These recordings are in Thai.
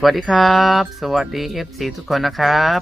สวัสดีครับ สวัสดี FC ทุกคนนะครับ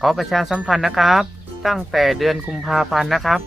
ขอประชาสัมพันธ์นะครับ ตั้งแต่เดือนกุมภาพันธ์นะครับ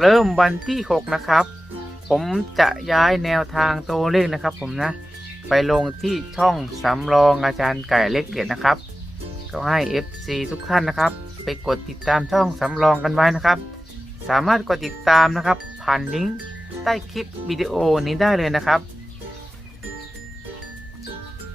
เริ่มวันที่ 6 นะครับ ผมจะย้ายแนวทางตัวเลขนะครับ ผมนะ ไปลงที่ช่องสำรองอาจารย์ไก่เล็กเด็ดนะครับ ก็ให้ FC ทุกท่านนะครับ ไปกดติดตามช่องสำรองกันไว้นะครับ สามารถกดติดตามนะครับ ผ่านลิงก์ใต้คลิปวิดีโอนี้ได้เลยนะครับ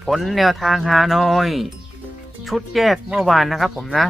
ผลแนวทางฮานอย ชุดแยกเมื่อวานนะครับผมนะ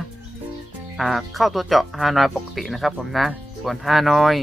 เข้าตัวเจาะฮานอยปกตินะครับผมนะ ส่วนฮานอย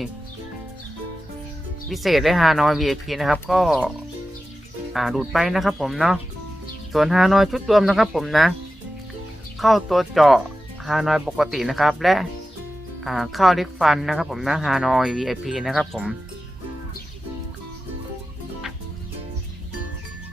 วิเศษและฮานอย VIP นะครับก็ดูดไปนะครับผมเนาะส่วนฮานอยชุดรวมนะครับผมนะ เข้าตัวเจาะฮานอยปกตินะครับ และเข้าเล็กฟันนะครับผมนะฮานอย VIP นะครับผม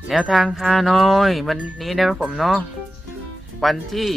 แนวทางฮานอยวันนี้นะครับผมเนาะวันที่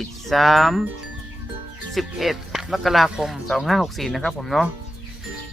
3 11มกราคม 2564 นะครับผมเนาะ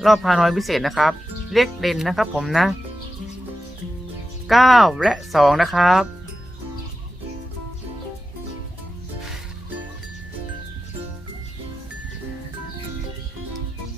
รอบฮานอยพิเศษนะครับ เลขเด่นนะครับผมนะ 9 และ 2 นะครับ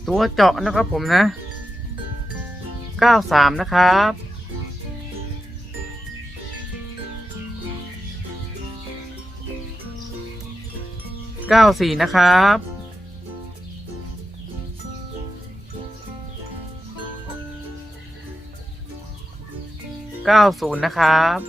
ตัวเจาะนะครับผมนะ 93 นะครับ เก้าสี่นะครับเก้าศูนย์นะครับ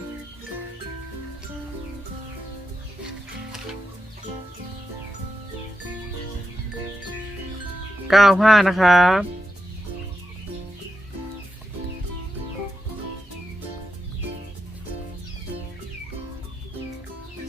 เก้าห้านะครับ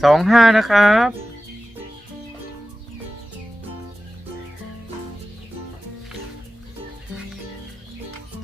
สองห้านะครับ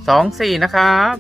สองสี่นะครับ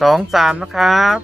สองสามนะครับ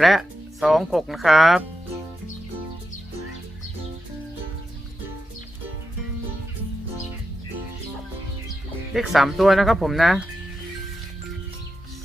และสองหกนะครับ เลขสามตัวนะครับผมนะ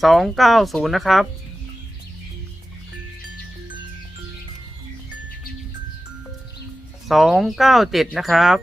สองเก้าศูนย์นะครับ สองเก้าเจ็ดนะครับ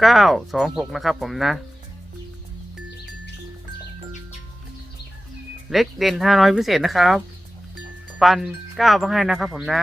เก้าสองหกนะครับผมนะ เล็กเด่นห้าน้อยพิเศษนะครับ ฟันเก้ามาให้นะครับผมนะ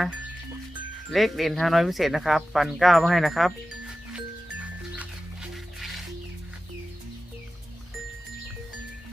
เล็กเด่นห้าน้อยพิเศษนะครับ ฟันเก้ามาให้นะครับ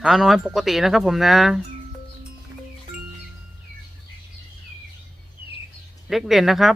ห้าน้อยปกตินะครับผมนะ เลขเด่นนะครับ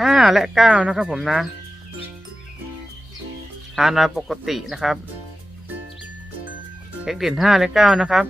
ห้าและเก้านะครับผมนะหาน้อยปกตินะครับเลขเด่นห้าและเก้านะครับ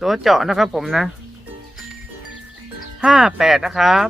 ตัวเจาะนะครับผมนะห้าแปดนะครับ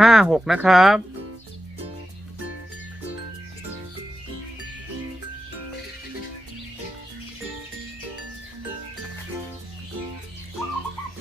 ห้าหกนะครับ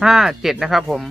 ห้าเจ็ดนะครับผม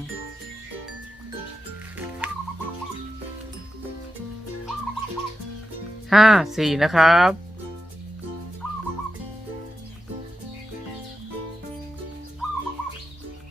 ห้าสี่นะครับ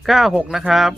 เก้าหกนะครับ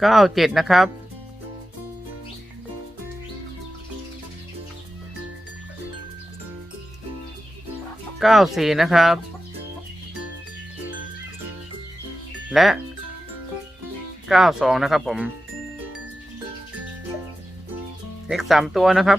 เก้าเจ็ดนะครับ ก้าสี่นะครับ และเก้าสองนะครับผม เลขสามตัวนะครับ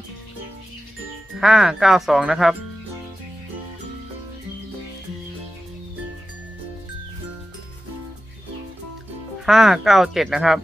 ห้าเก้าสองนะครับ ห้าเก้าเจ็ดนะครับ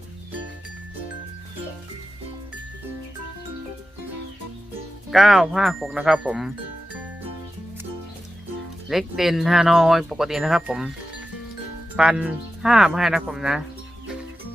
เก้าห้าหกนะครับผม เล็กเด่นฮานอยปกตินะครับผมฟันห้ามาให้นะครับผมนะ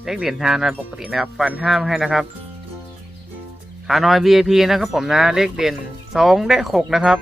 เลขเด่นฮานอยปกตินะครับ ฟันห้ามาให้นะครับฮานอย VIP นะครับผมนะเลขเด่นสองและหกนะครับ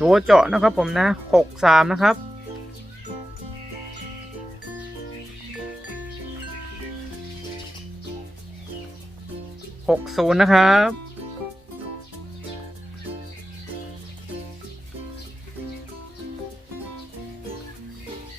ตัวเจาะนะครับผมนะหกสามนะครับ หกศูนย์นะครับ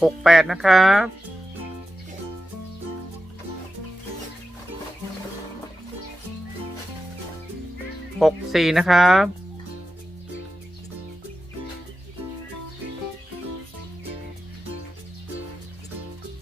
หกแปดนะครับ หกสี่นะครับ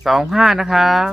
สองห้านะครับ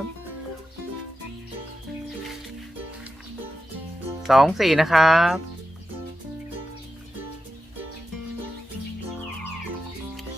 สองสี่นะครับ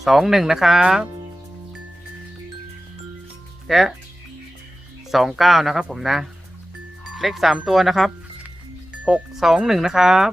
สองหนึ่งนะครับ และสองเก้านะครับผมนะ เลขสามตัวนะครับหกสองหนึ่งนะครับ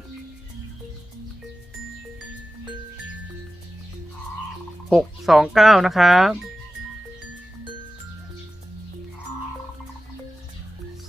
หกสองเก้านะครับ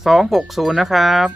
สองหกศูนย์นะครับ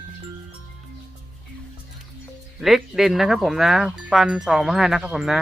เล็กเด่นนะครับผมนะ ฟันสองมาให้นะครับผมนะ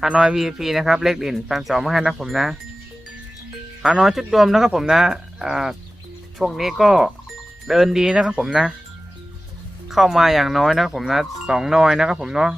ฮานอย VIP นะครับ เลขเด่นฟันสองมาให้นะครับผมนะ ฮานอยชุดรวมนะครับผมนะช่วงนี้ก็เดินดีนะครับผมนะ เข้ามาอย่างน้อยนะครับผมนะสองน้อยนะครับผมเนาะ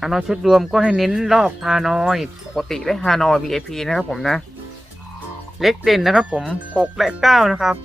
ฮานอยชุดรวมก็ให้เน้นรอบฮานอยปกติและฮานอย VIP นะครับผมนะ เล็กเด่นนะครับผมหกและเก้านะครับ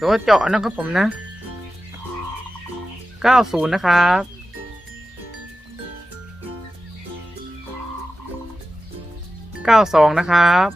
ตัวเจาะนะครับผมนะเก้าศูนย์นะครับ เก้าสองนะครับ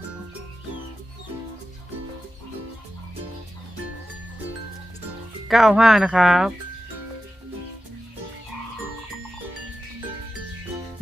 เก้าห้านะครับ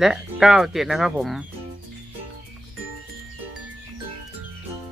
และเก้าเจ็ดนะครับผม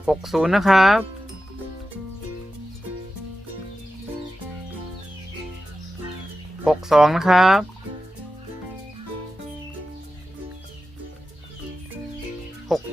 หกศูนย์นะครับหกสองนะครับ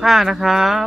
ห้านะครับ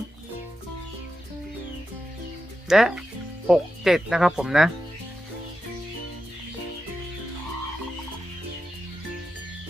และหกเจ็ดนะครับผมนะ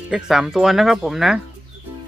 เลขสามตัวนะครับผมนะ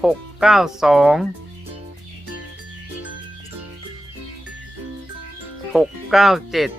หกเก้าสองหกเก้าเจ็ด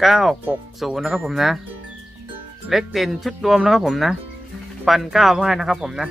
เก้าหกศูนย์นะครับผมนะ เล็กเด่นชุดรวมนะครับผมนะ ฟันเก้าไว้นะครับผมนะ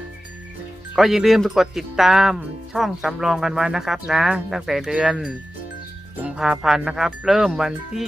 ก็อย่าลืมไปกดติดตามช่องสำรองกันไว้นะครับนะ ตั้งแต่เดือนกุมภาพันธ์นะครับ เริ่มวันที่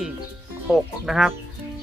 หกนะครับ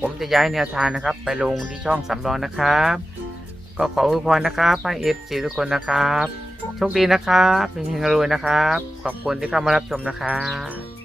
ผมจะย้ายแนวทางนะครับ ไปลงที่ช่องสำรองนะครับ ก็ขออวยพรนะครับให้เอฟซีทุกคนนะครับโชคดีนะครับเฮงรวยนะครับ ขอบคุณที่เข้ามารับชมนะครับ